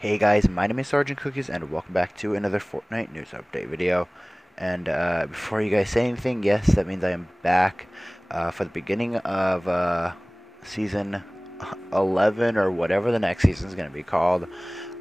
Hey guys, my name is Sergeant Cookies and welcome back to another Fortnite news update video. And uh, before you guys say anything, yes, that means I am back uh, for the beginning of uh, season 11 or whatever the next season is going to be called.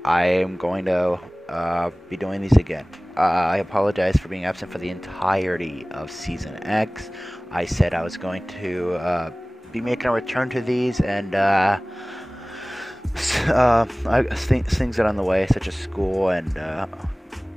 I am going to uh, be doing these again. Uh, I apologize for being absent for the entirety of season X. I said I was going to uh, be making a return to these and uh, I, th things that are on the way, such as school and uh,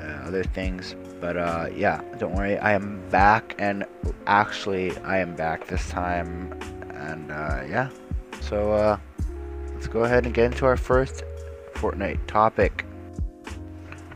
uh, other things. But uh, yeah, don't worry, I am back, and actually, I am back this time, and uh, yeah. So uh, let's go ahead and get into our first Fortnite topic.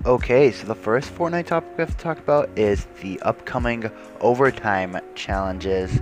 Okay, so the first Fortnite topic we have to talk about is the upcoming overtime challenges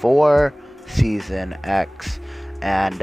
for Season X, and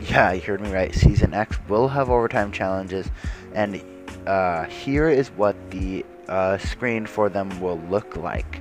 yeah, you heard me right. Season X will have overtime challenges, and uh, here is what the uh, screen for them will look like.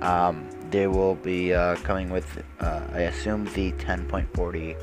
Um, they will be uh, coming with, uh, I assume, the 10.40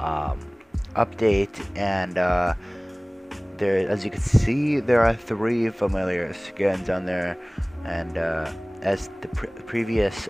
um, update, and uh, there, as you can see, there are three familiar skins on there, and uh, as the pre previous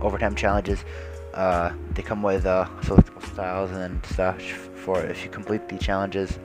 overtime challenges uh, they come with uh, selectable styles and stuff for if you complete the challenges.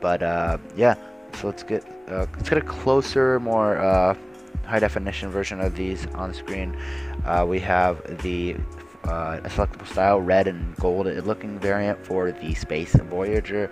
But uh, yeah, so let's get uh, let's get a closer, more uh, high definition version of these on screen. Uh, we have the uh, selectable style red and gold looking variant for the Space Voyager,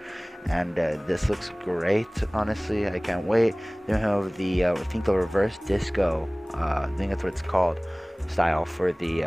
and uh, this looks great. Honestly, I can't wait. Then we have the uh, I think the reverse disco. I think that's what it's called. Style for the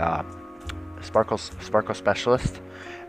Sparkle Sparkle Specialist,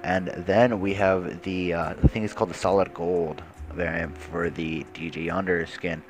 and then we have the uh, the thing is called the Solid Gold variant for the DJ Yonder skin,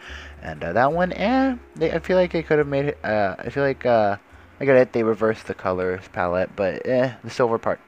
and uh, that one, eh, I feel like they could have made it. Uh, I feel like uh, I got it. They reversed the color palette, but eh, the silver part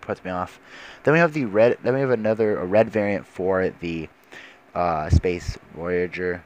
puts me off. Then we have the red. Then we have another a red variant for the uh, Space Voyager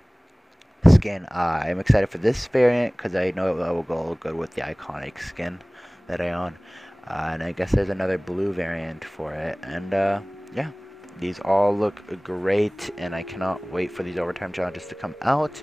skin. Uh, I'm excited for this variant because I know it will go good with the iconic skin that I own. Uh, and I guess there's another blue variant for it. And uh, yeah, these all look great, and I cannot wait for these overtime challenges to come out.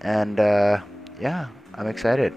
And uh, yeah, I'm excited.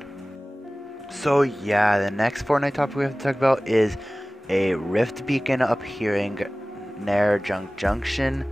So yeah, the next Fortnite topic we have to talk about is a rift beacon appearing near Junk Junction.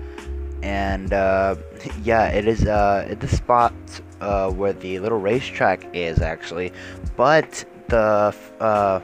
And uh, yeah, it is uh, at the spot uh, where the little racetrack is actually. But the uh,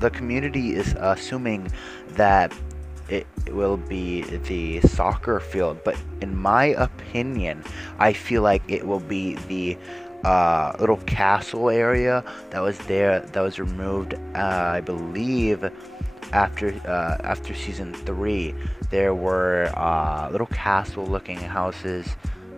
the community is assuming that it will be the soccer field, but in my opinion, I feel like it will be the uh, little castle area that was there that was removed, uh, I believe, after uh, after season three. There were uh, little castle-looking houses,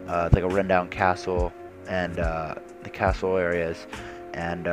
uh, like a rundown castle, and uh, the castle areas, and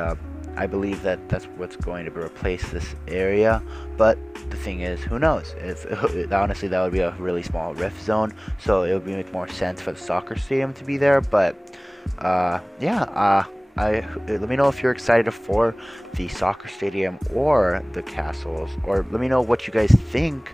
I believe that that's what's going to replace this area. But the thing is, who knows? If honestly, that would be a really small rift zone, so it would make more sense for the soccer stadium to be there. But uh, yeah, uh, I let me know if you're excited for the soccer stadium or the castles, or let me know what you guys think.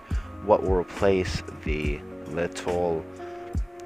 What will replace the little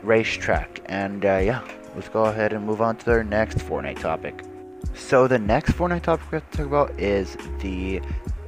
racetrack? And uh, yeah, let's go ahead and move on to our next Fortnite topic. So the next Fortnite topic we have to talk about is the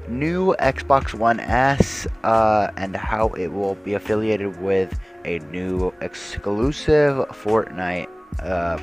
new Xbox One S uh, and how it will be affiliated with a new exclusive Fortnite uh,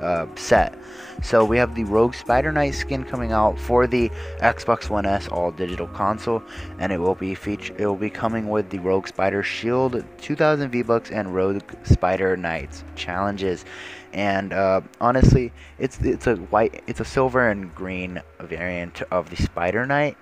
uh, set. So we have the Rogue Spider Knight skin coming out for the Xbox One S all digital console, and it will be feature it will be coming with the Rogue Spider Shield, 2,000 V Bucks, and Rogue Spider Knights challenges. And uh, honestly, it's it's a white, it's a silver and green variant of the Spider Knight.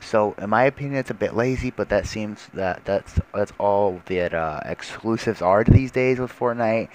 So in my opinion, it's a bit lazy, but that seems that that's that's all that uh, exclusives are these days with Fortnite.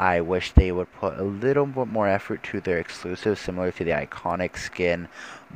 I wish they would put a little bit more effort to their exclusives, similar to the iconic skin.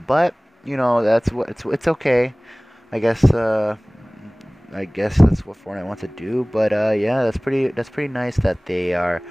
But you know, that's what it's it's okay. I guess uh, I guess that's what Fortnite wants to do. But uh, yeah, that's pretty that's pretty nice that they are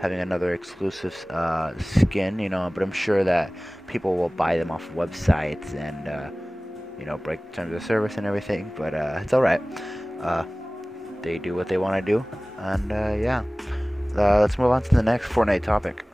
having another exclusive uh, skin. You know, but I'm sure that people will buy them off websites and uh, you know break terms of service and everything. But uh, it's all right. Uh, they do what they want to do. And uh, yeah, uh, let's move on to the next Fortnite topic.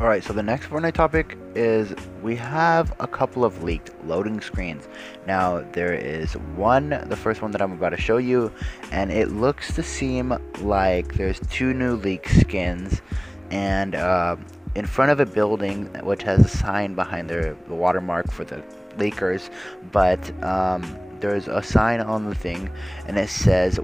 Alright, so the next Fortnite topic is we have a couple of leaked loading screens. Now, there is one, the first one that I'm about to show you, and it looks to seem like there's two new leak skins, and uh, in front of a building which has a sign behind their the watermark for the leakers, but um, there's a sign on the thing, and it says,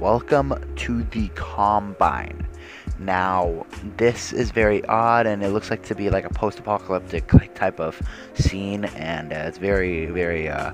Welcome to the Combine. Now, this is very odd, and it looks like to be like a post-apocalyptic like type of scene, and uh, it's very, very, uh,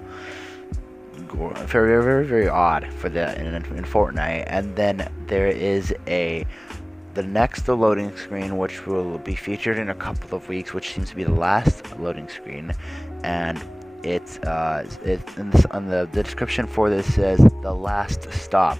very, very, very odd for the in, in Fortnite. And then there is a the next loading screen, which will be featured in a couple of weeks, which seems to be the last loading screen, and it's uh, it, this, on the, the description for this says the last stop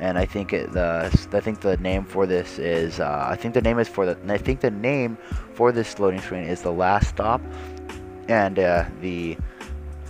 and I think it, the I think the name for this is uh, I think the name is for the I think the name for this loading screen is the last stop, and uh, the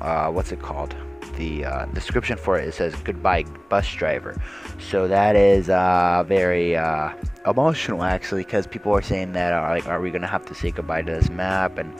uh, what's it called? The uh, description for it, it says goodbye bus driver. So that is uh, very uh, emotional actually because people are saying that are like are we gonna have to say goodbye to this map and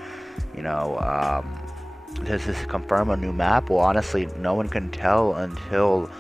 you know. Um, does this confirm a new map? Well, honestly, no one can tell until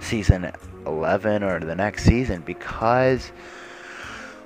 season 11 or the next season because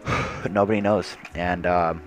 nobody knows. And um,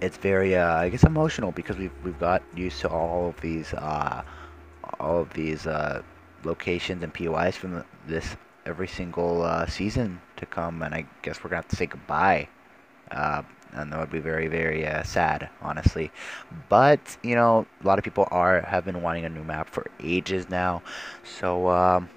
it's very, uh, I guess, emotional because we've, we've got used to all of these, uh, all of these uh, locations and POIs from this every single uh, season to come. And I guess we're going to have to say goodbye. Uh, and that would be very, very uh, sad, honestly. But you know, a lot of people are have been wanting a new map for ages now. So um,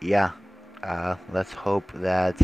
yeah, uh, let's hope that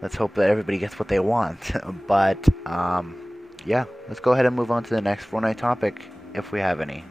let's hope that everybody gets what they want. but um, yeah, let's go ahead and move on to the next Fortnite topic if we have any.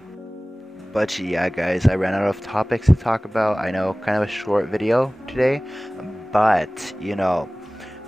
But yeah, guys, I ran out of topics to talk about. I know, kind of a short video today, but you know,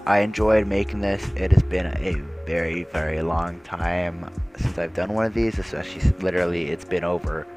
I enjoyed making this. It has been a very, very long time since I've done one of these. Especially, literally, it's been over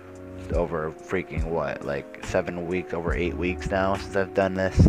over freaking what like seven weeks over eight weeks now since I've done this.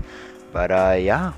But uh yeah.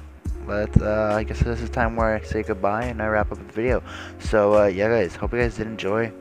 But uh, I guess this is time where I say goodbye and I wrap up the video. So uh, yeah guys. Hope you guys did enjoy.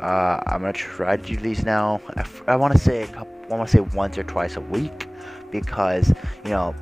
Uh, I'm gonna try to do these now. I, want to say a couple I want to say once or twice a week because you know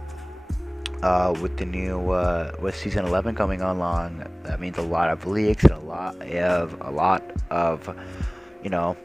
uh, with the new uh, with season 11 coming along that means a lot of leaks and a lot of a lot of you know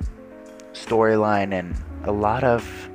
storyline and a lot of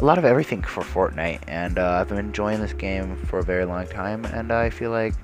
a lot of everything for Fortnite. And uh, I've been enjoying this game for a very long time and I feel like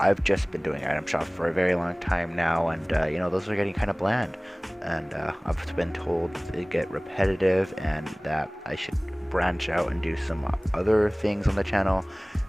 I've just been doing item shop for a very long time now and uh, you know those are getting kind of bland. And uh, I've been told they get repetitive and that I should branch out and do some other things on the channel.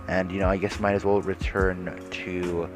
And you know I guess might as well return to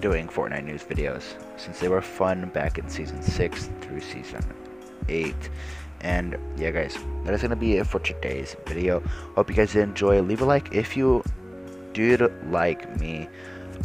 doing Fortnite news videos since they were fun back in season 6 through season 8 and yeah guys that is gonna be it for today's video. Hope you guys did enjoy. Leave a like if you did like me.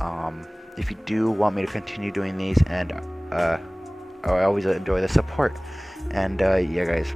Um, if you do want me to continue doing these and uh, I always enjoy the support. And uh, yeah guys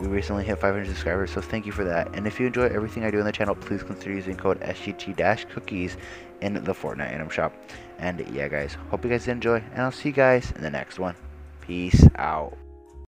we recently hit 500 subscribers so thank you for that and if you enjoy everything I do on the channel please consider using code SGT-cookies in the Fortnite item shop and yeah, guys, hope you guys enjoy, and I'll see you guys in the next one. Peace out.